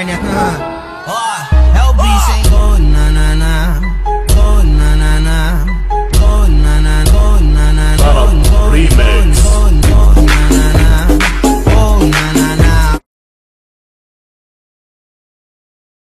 Ó, oh,